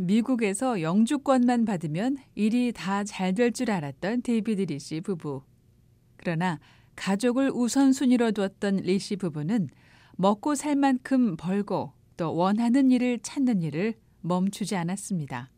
미국에서 영주권만 받으면 일이 다 잘 될 줄 알았던 데이비드 리 씨 부부. 그러나 가족을 우선순위로 두었던 리 씨 부부는 먹고 살 만큼 벌고 또 원하는 일을 찾는 일을 멈추지 않았습니다.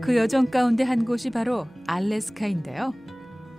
그 여정 가운데 한 곳이 바로 알래스카인데요.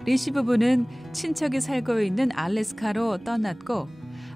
리 씨 부부는 친척이 살고 있는 알래스카로 떠났고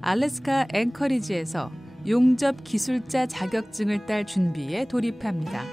알래스카 앵커리지에서 용접 기술자 자격증을 딸 준비에 돌입합니다.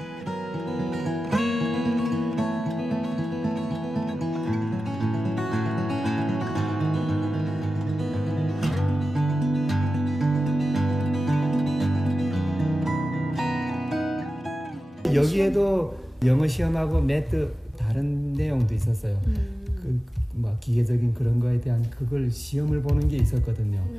여기에도 영어 시험하고 매트 다른 내용도 있었어요. 그, 뭐 기계적인 그런 거에 대한 그걸 시험을 보는 게 있었거든요.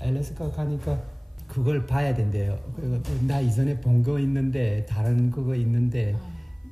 알래스카 가니까 그걸 봐야 된대요. 그리고 나 이전에 본 거 있는데 다른 그거 있는데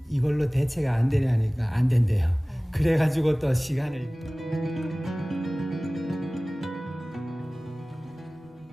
이걸로 대체가 안 되냐 하니까 안 된대요. 그래가지고 또 시간을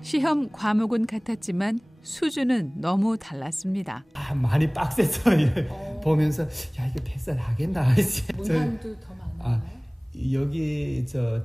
시험 과목은 같았지만 수준은 너무 달랐습니다. 아, 많이 빡셌어 보면서 야 이거 패스 하겠나 저- 문항도 더 많아요. 아, 여기 저,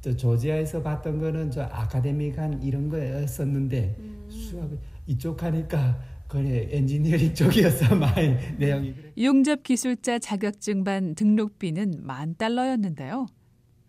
저 조지아에서 봤던 거는 저 academic한 이런 거였었는데 수학 이쪽 하니까 그래 엔지니어링 쪽이었어 많이 내용이 그래. 용접 기술자 자격증반 등록비는 만 달러였는데요.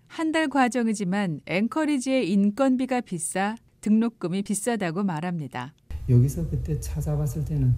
한 달 과정이지만 앵커리지의 인건비가 비싸 등록금이 비싸다고 말합니다. 여기서 그때 찾아봤을 때는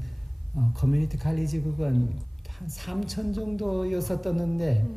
어, community college 그건 한 3천 정도였었었는데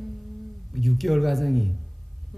6개월 과정이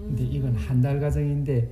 근데 이건 한 달 과정인데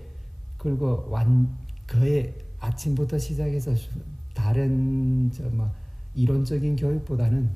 그리고 완 거의 아침부터 시작해서 수- 다른 저뭐 이론적인 교육보다는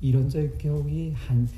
이론적 교육이 한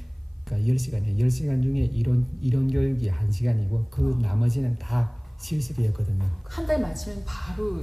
그러니까 10시간이에요. 10시간 중에 이론 이론 교육이 1시간이고 그 나머지는 다 실습이었거든요. 한 달 마치면 바로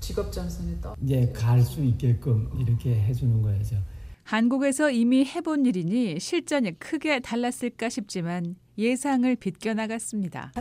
직업 전선에 떠. 이제 갈수 있게끔 이렇게 해 주는 거죠. 한국에서 이미 해본 일이니 실전이 크게 달랐을까 싶지만 예상을 비껴나갔습니다.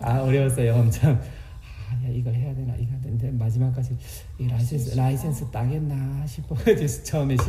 아 어려웠어요 엄청 아, 야, 이걸 해야 되나 이거 되는데 마지막까지 이 라이센스 라이센스 따겠나 싶어서 처음에 시,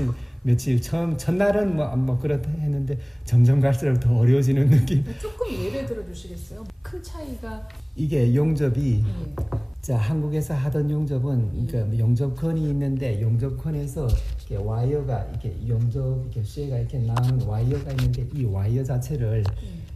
며칠 처음 첫날은 뭐, 뭐 그렇다 했는데 점점 갈수록 더 어려워지는 느낌 조금 예를 들어 주시겠어요? 큰 차이가 이게 용접이 예. 자 한국에서 하던 용접은 그러니까 용접건이 있는데 용접건에서 이렇게 와이어가 이렇게 용접 이렇게 쇠가 이렇게 나오는 와이어가 있는데 이 와이어 자체를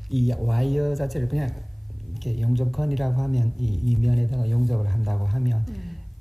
이 와이어 자체를 그냥 이렇게 용접건이라고 하면 이, 이 면에다가 용접을 한다고 하면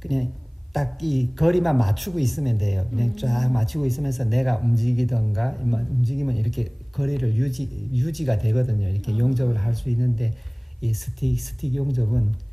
그냥 딱이 거리만 맞추고 있으면 돼요. 그냥 쫙 맞추고 있으면서 내가 움직이던가 뭐 움직이면 이렇게 거리를 유지 유지가 되거든요. 이렇게 용접을 할 수 있는데 이 스틱 스틱 용접은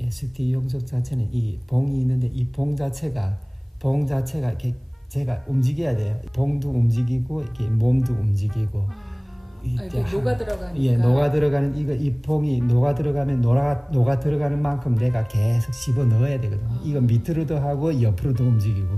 이 스틱 용접 자체는 이 봉이 있는데 이 봉 자체가 봉 자체가 이렇게 제가 움직여야 돼요. 봉도 움직이고 이렇게 몸도 움직이고 아, 이게 하- 녹아 들어가니까. 예, 녹아 들어가는 이거 이 봉이 녹아 들어가면 녹아 녹아 들어가는 만큼 내가 계속 씹어 넣어야 되거든요. 이거 밑으로도 하고 옆으로도 움직이고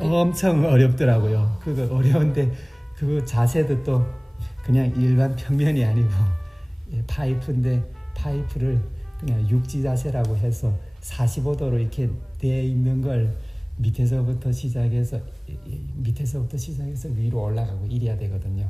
엄청 어렵더라고요. 그거 어려운데 그 자세도 또 그냥 일반 평면이 아니고 예, 파이프인데 파이프를 그냥 육지 자세라고 해서 45도로 이렇게 돼 있는 걸 밑에서부터 시작해서 밑에서부터 시작해서 위로 올라가고 이래야 되거든요.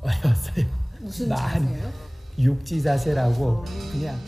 어려웠어요. 무슨. 자세요? 육지 자세라고 그냥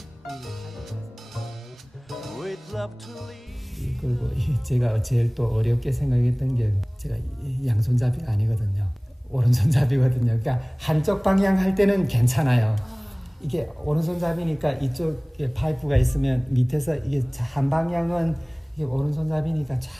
이- 그리고 이 제가 제일 또 어렵게 생각했던 게 제가 이 양손잡이가 아니거든요. 오른손잡이거든요. 그러니까 한쪽 방향 할 때는 괜찮아요. 이게 오른손잡이니까 이쪽에 파이프가 있으면 밑에서 이게 한 방향은 이게 오른손잡이니까 쫙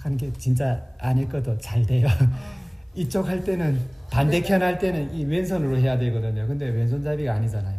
하는 게 진짜 아닐 것도 잘 돼요. 이쪽 할 때는 반대편 할 때는 이 왼손으로 해야 되거든요. 근데 왼손잡이가 아니잖아요.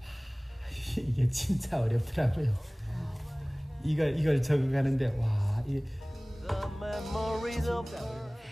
하, 이게 진짜 어렵더라고요. 이걸 이걸 적응하는데 와, 이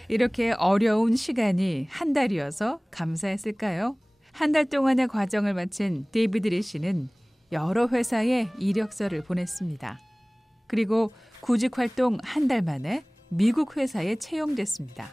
이렇게 어려운 시간이 한 달이어서 감사했을까요? 한 달 동안의 과정을 마친 데이비드 리씨는 여러 회사에 이력서를 보냈습니다. 그리고 구직 활동 한 달 만에 미국 회사에 채용됐습니다.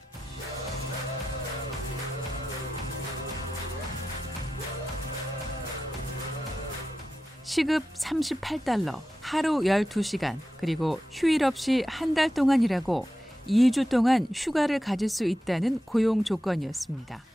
시급 38달러, 하루 12시간, 그리고 휴일 없이 한 달 동안 일하고 2주 동안 휴가를 가질 수 있다는 고용 조건이었습니다.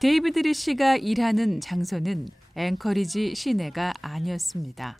데이비드 리씨가 일하는 장소는 앵커리지 시내가 아니었습니다.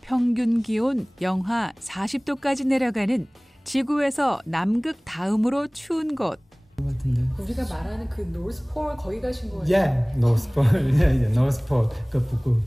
평균 기온 영하 40도까지 내려가는 지구에서 남극 다음으로 추운 곳. 같은데. 우리가 말하는 그 노스폴 거기 가신 거예요? 예, 노스폴, 예, 예, 노스폴 그 북극.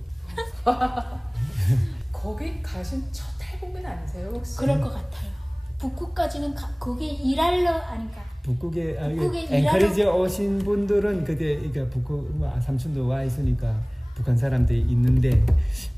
거기 가신 첫 탈북민 아니세요 혹시? 그럴 것 같아요. 북극까지는 가, 거기 일하러 아닌가. 북극에 아, 북극에 이게 앵커리지 오신 분들은 그게 이게 북극 뭐 삼촌도 와 있으니까 북한 사람들이 있는데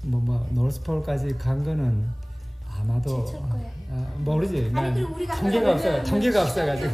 뭐뭐 뭐, 노스폴까지 간 거는 아마도. 아, 모르지. 우리가 통계가 없어. 통계가 없어가지고.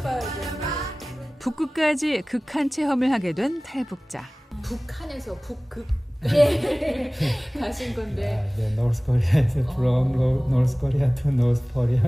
북극까지 극한 체험을 하게 된 탈북자. 북한에서 북극 예. 가신 건데 아, 네, 노스 코리아에서 from 어. North Korea to North Korea.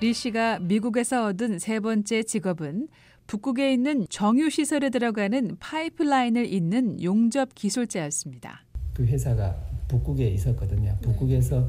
리 씨가 미국에서 얻은 세 번째 직업은 북극에 있는 정유 시설에 들어가는 파이프라인을 잇는 용접 기술자였습니다. 그 회사가 북극에 있었거든요. 북극에서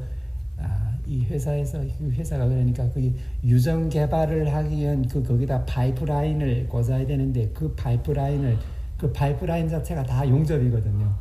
아, 이 회사에서 그 회사가 그러니까 그 유전 개발을 하기 위한 그 거기다 파이프라인을 꽂아야 되는데 그 파이프라인을 그 파이프라인 자체가 다 용접이거든요.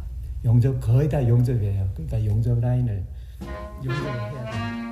용접 거의 다 용접이에요. 그러니까 용접 라인을 용접을 해야 돼.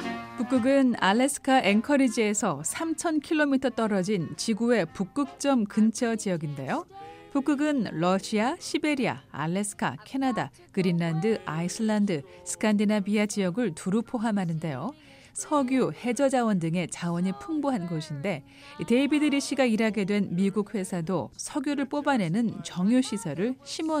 북극은 알래스카 앵커리지에서 3,000km 떨어진 지구의 북극점 근처 지역인데요. 북극은 러시아, 시베리아, 알래스카, 캐나다, 그린란드, 아이슬란드, 스칸디나비아 지역을 두루 포함하는데요. 석유, 해저 자원 등의 자원이 풍부한 곳인데 데이비드 리씨가 일하게 된 미국 회사도 석유를 뽑아내는 정유 시설을 심어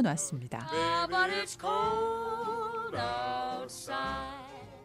놨습니다.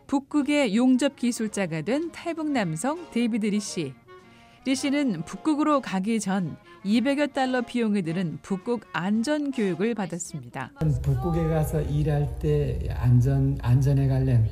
북극의 용접 기술자가 된 탈북 남성 데이비드 리 씨. 리 씨는 북극으로 가기 전 200여 달러 비용이 드는 북극 안전 교육을 받았습니다. 북극에 가서 일할 때 안전 안전에 관련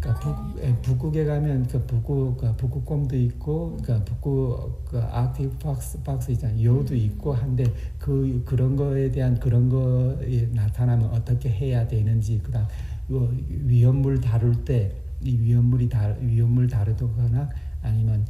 그러니까 북, 에, 북극에 가면 그 북극 그 북극곰도 있고 그러니까 북극 그 아크틱 박스 박스 있잖아요 여우도 있고 한데 그 그런 거에 대한 그런 거에 나타나면 어떻게 해야 되는지 그다음 요 위험물 다룰 때 이 위험물이 다 위험물 다루거나 아니면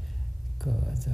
그 저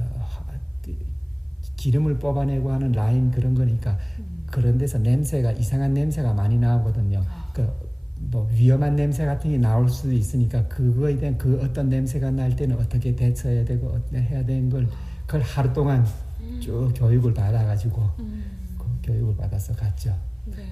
기름을 뽑아내고 하는 라인 그런 거니까 그런 데서 냄새가 이상한 냄새가 많이 나오거든요. 그뭐 위험한 냄새 같은 게 나올 수도 있으니까 그거에 대한 그 어떤 냄새가 날 때는 어떻게 대처해야 되고 어떻게 해야 되는 걸 그걸 하루 동안 쭉 교육을 받아가지고 그 교육을 받아서 갔죠.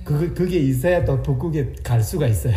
그 그게 있어야 또 북극에 갈 수가 있어요.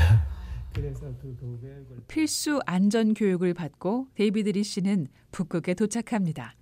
그래서 그, 그 교육을 필수 안전 교육을 받고 데이비드 리 씨는 북극에 도착합니다.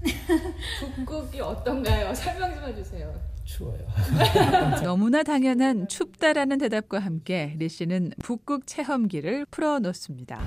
북극이 어떤가요? 설명 좀 해주세요. 추워요. 너무나 당연한 춥다라는 대답과 함께 리 씨는 북극 체험기를 풀어놓습니다.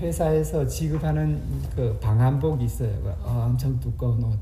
회사에서 지급하는 그 방한복이 있어요. 그 엄청 두꺼운 옷,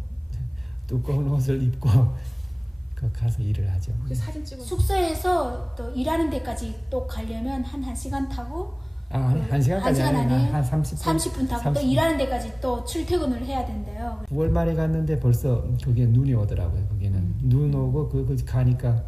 두꺼운 옷을 입고 그 가서 일을 하죠. 그 사진 찍어. 숙소에서 또 일하는 데까지 또 가려면 한 1시간 타고 아, 한, 한 시간까지 한 시간 아니에요. 아니에요? 한 30분. 30분 타고 또 30분. 일하는 데까지 또 출퇴근을 해야 된대요. 9월 말에 갔는데 벌써 그게 눈이 오더라고요. 거기는 음. 눈 오고 그, 그 가니까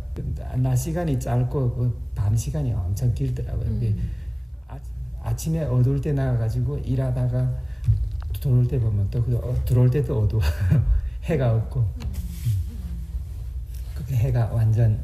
낮 시간이 짧고 그 밤 시간이 엄청 길더라고요. 음. 아, 아침에 어두울 때 나가가지고 일하다가 들어올 때 보면 또 그, 어, 들어올 때도 어두워 해가 없고 그 해가 완전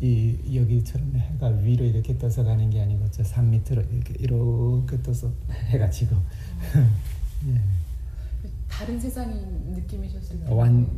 이 여기처럼 해가 위로 이렇게 떠서 가는 게 아니고 저 산 밑으로 이렇게 이렇게 떠서 해가 지고 예. 다른 세상이 느낌이셨을 텐데. 완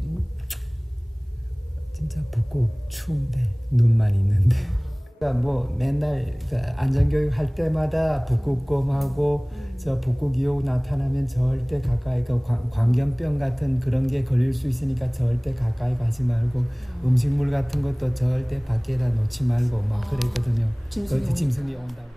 진짜 북극 추운데 눈만 있는데 그러니까 뭐 맨날 그 안전교육 할 때마다 북극곰하고 저 북극여우 나타나면 절대 가까이 그 광- 광견병 같은 그런 게 걸릴 수 있으니까 절대 가까이 가지 말고 음식물 같은 것도 절대 밖에다 놓지 말고 막 그랬거든요. 짐승이 그 짐승이 온다고.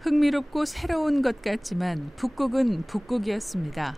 흥미롭고 새로운 것 같지만 북극은 북극이었습니다.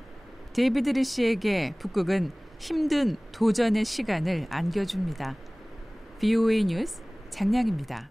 데이비드 리씨에게 북극은 힘든 도전의 시간을 안겨줍니다. VOA 뉴스 장양희입니다.